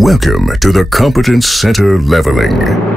Welcome to the Competence Center Leveling.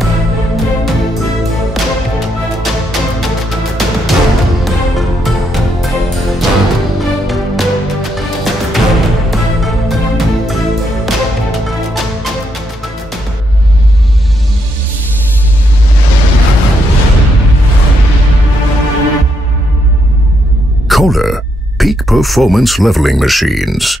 Peak Performance Leveling Machines.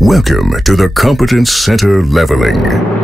Welcome to the Competence Center Leveling.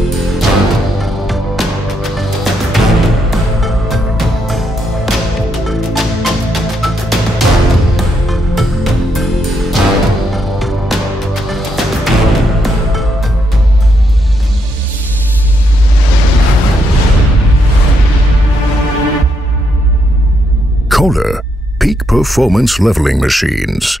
Kohler Peak Performance Leveling Machines.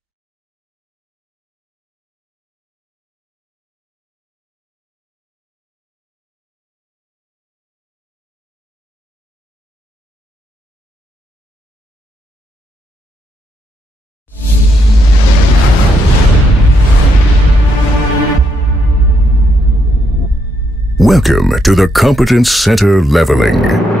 Welcome to the Competence Center Leveling.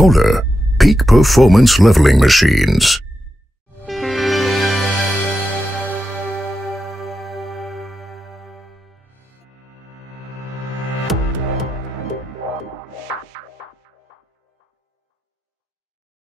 Kohler Peak Performance Leveling Machines.